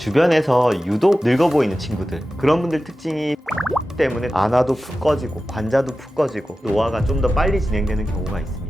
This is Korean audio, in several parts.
주변에서 유독 늙어 보이는 친구들 그런 분들 특징이 때문에 안화도 푹 꺼지고 관자도 푹 꺼지고 노화가 좀 더 빨리 진행되는 경우가 있습니다.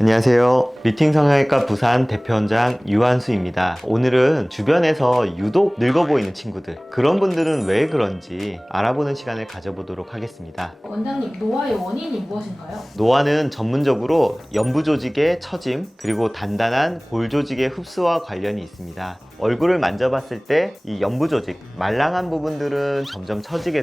안녕하세요. 미팅 성형외과 부산 대표원장 유한수입니다. 오늘은 주변에서 유독 늙어 보이는 친구들, 그런 분들은 왜 그런지 알아보는 시간을 가져보도록 하겠습니다. 원장님, 노화의 원인이 무엇인가요? 노화는 전문적으로 연부 조직의 처짐 그리고 단단한 골 조직의 흡수와 관련이 있습니다. 얼굴을 만져봤을 때 이 연부 조직 말랑한 부분들은 점점 처지게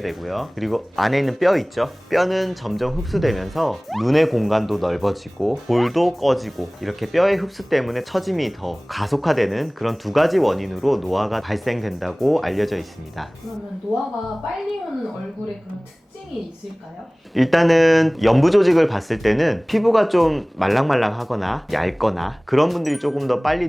되고요. 그리고 안에 있는 뼈 있죠? 뼈는 점점 흡수되면서 눈의 공간도 넓어지고 볼도 꺼지고 이렇게 뼈의 흡수 때문에 처짐이 더 가속화되는 그런 두 가지 원인으로 노화가 발생된다고 알려져 있습니다. 그러면 노화가 빨리 오는 얼굴에 그런 특징이 있을까요? 일단은 연부 조직을 봤을 때는 피부가 좀 말랑말랑하거나 얇거나 그런 분들이 조금 더 빨리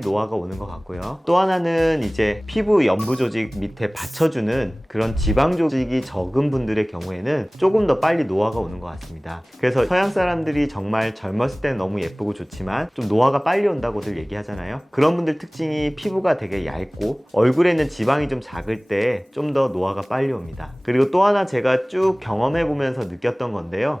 노화가 오는 것 같고요. 또 하나는 이제 피부 연부 조직 밑에 받쳐주는 그런 지방 조직이 적은 분들의 경우에는 조금 더 빨리 노화가 오는 것 같습니다. 그래서 서양 사람들이 정말 젊었을 때는 너무 예쁘고 좋지만 좀 노화가 빨리 온다고들 얘기하잖아요. 그런 분들 특징이 피부가 되게 얇고 얼굴에 있는 지방이 좀 작을 때 좀 더 노화가 빨리 옵니다. 그리고 또 하나 제가 쭉 경험해 보면서 느꼈던 건데요.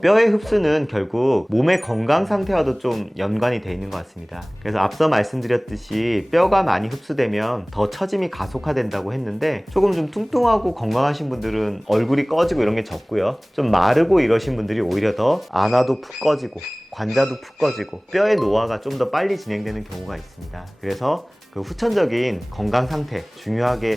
뼈의 흡수는 결국 몸의 건강 상태와도 좀 연관이 돼 있는 것 같습니다. 그래서 앞서 말씀드렸듯이 뼈가 많이 흡수되면 더 처짐이 가속화된다고 했는데 조금 좀 뚱뚱하고 건강하신 분들은 얼굴이 꺼지고 이런 게 적고요. 좀 마르고 이러신 분들이 오히려 더 안화도 푹 꺼지고 관자도 푹 꺼지고 뼈의 노화가 좀 더 빨리 진행되는 경우가 있습니다. 그래서 그 후천적인 건강 상태 중요하게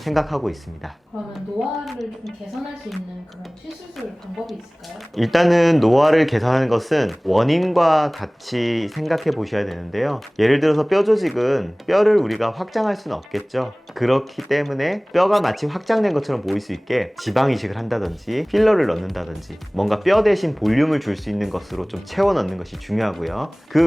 생각하고 있습니다. 그러면 노화를 좀 개선할 수 있는 그런 치수술 방법이 있을까요? 일단은 노화를 개선하는 것은 원인과 같이 생각해 보셔야 되는데요. 예를 들어서 뼈 조직은 뼈를 우리가 확장할 수는 없겠죠. 그렇기 때문에 뼈가 마치 확장된 것처럼 보일 수 있게 지방 이식을 한다든지 필러를 넣는다든지 뭔가 뼈 대신 볼륨을 줄 수 있는 것으로 좀 채워 넣는 것이 중요하고요. 그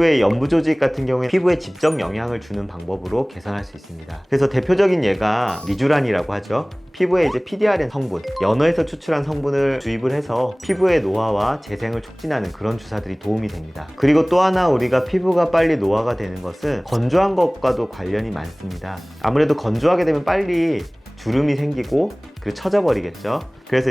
외에 연부 조직 같은 경우에 피부에 직접 영향을 주는 방법으로 개선할 수 있습니다. 그래서 대표적인 예가 미주란이라고 하죠. 피부에 이제 PDRN 성분, 연어에서 추출한 성분을 주입을 해서 피부의 노화 와 재생을 촉진하는 그런 주사들이 도움이 됩니다. 그리고 또 하나 우리가 피부가 빨리 노화가 되는 것은 건조한 것과도 관련이 많습니다. 아무래도 건조하게 되면 빨리 주름이 생기고 그리고 처져버리겠죠. 그래서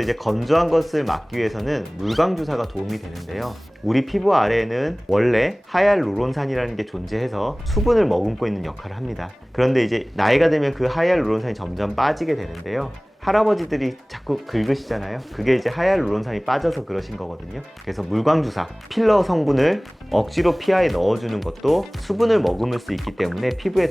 이제 건조한 것을 막기 위해서는 물광 주사가 도움이 되는데요. 우리 피부 아래에는 원래 하얄루론산이라는 게 존재해서 수분을 머금고 있는 역할을 합니다. 그런데 이제 나이가 들면 그 하얄루론산이 점점 빠지게 되는데요. 할아버지들이 자꾸 긁으시잖아요. 그게 이제 하얄루론산이 빠져서 그러신 거거든요. 그래서 물광주사, 필러 성분을 억지로 피하에 넣어주는 것도 수분을 머금을 수 있기 때문에 피부에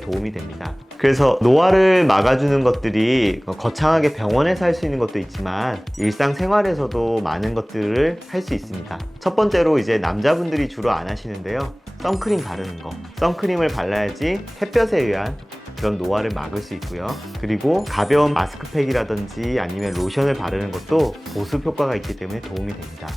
도움이 됩니다. 그래서 노화를 막아주는 것들이 거창하게 병원에서 할 수 있는 것도 있지만 일상생활에서도 많은 것들을 할 수 있습니다. 첫 번째로 이제 남자분들이 주로 안 하시는데요. 선크림 바르는 거. 선크림을 발라야지 햇볕에 의한 그런 노화를 막을 수 있고요. 그리고 가벼운 마스크팩이라든지 아니면 로션을 바르는 것도 보습 효과가 있기 때문에 도움이 됩니다.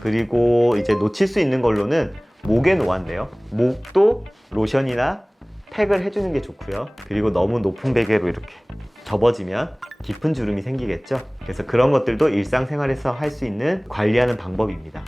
그리고 이제 놓칠 수 있는 걸로는 목의 노화인데요. 목도 로션이나 팩을 해주는 게 좋고요. 그리고 너무 높은 베개로 이렇게 접어지면 깊은 주름이 생기겠죠. 그래서 그런 것들도 일상생활에서 할 수 있는 관리하는 방법입니다.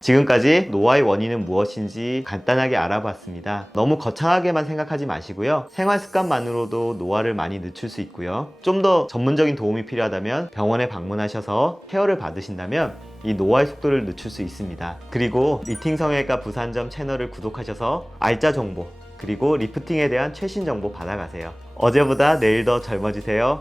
지금까지 노화의 원인은 무엇인지 간단하게 알아봤습니다. 너무 거창하게만 생각하지 마시고요. 생활 습관만으로도 노화를 많이 늦출 수 있고요. 좀 더 전문적인 도움이 필요하다면 병원에 방문하셔서 케어를 받으신다면 이 노화의 속도를 늦출 수 있습니다. 그리고 리팅 성형외과 부산점 채널을 구독하셔서 알짜 정보 그리고 리프팅에 대한 최신 정보 받아가세요. 어제보다 내일 더 젊어지세요.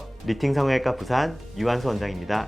리팅 성형외과 부산 유한수 원장입니다.